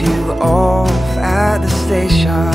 you off at the station.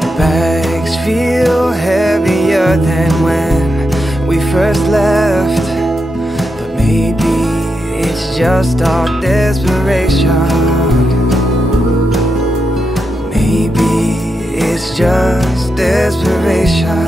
The bags feel heavier than when we first left. But maybe it's just our desperation. Maybe it's just desperation.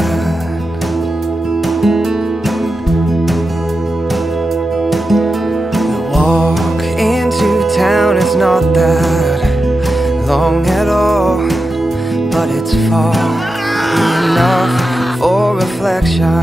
Long at all, but it's far enough for reflection.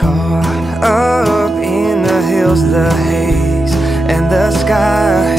Caught up in the hills, the haze, and the sky.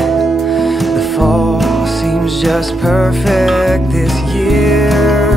The fall seems just perfect this year.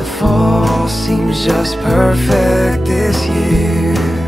The fall seems just perfect this year.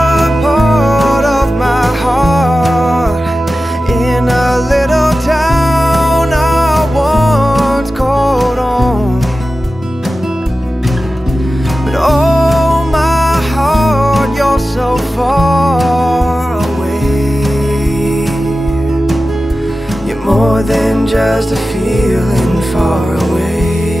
More than just a feeling far away.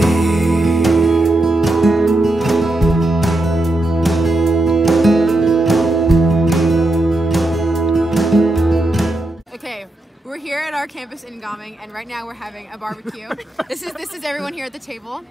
Okay, we're here at our campus in Gaming, and right now we're having a barbecue. this is this is everyone here at the table.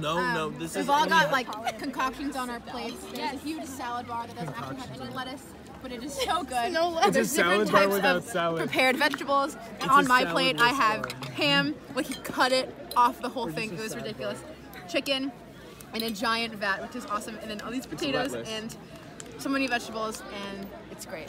No, no, Um, this we've is all got like concoctions on our plates. There's a huge salad bar that doesn't actually have any lettuce, but it is so good. No lettuce. There's It's a different salad bar types without of salad. prepared vegetables. It's on my plate, I have salad. ham. Like he cut it off the whole thing. just It was salad ridiculous. Chicken in a giant vat, which is awesome, and then all these potatoes and so many vegetables, and it's great.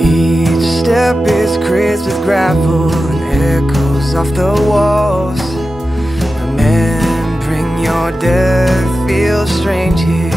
Each step is crisp with gravel and echoes off the walls. Remembering your death feels strange here.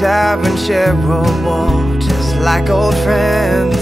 Tavern share a wall, just like old friends.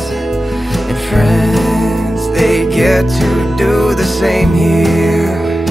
And friends, they get to do the same here.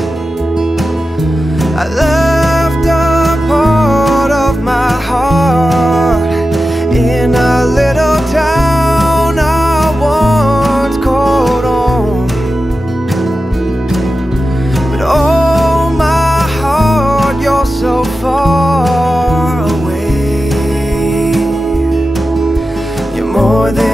I left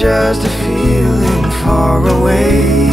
just a feeling far away.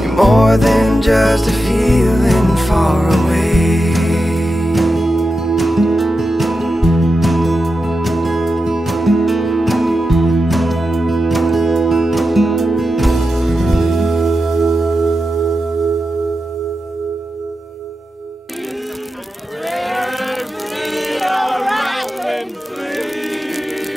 You're more than just a feeling far away.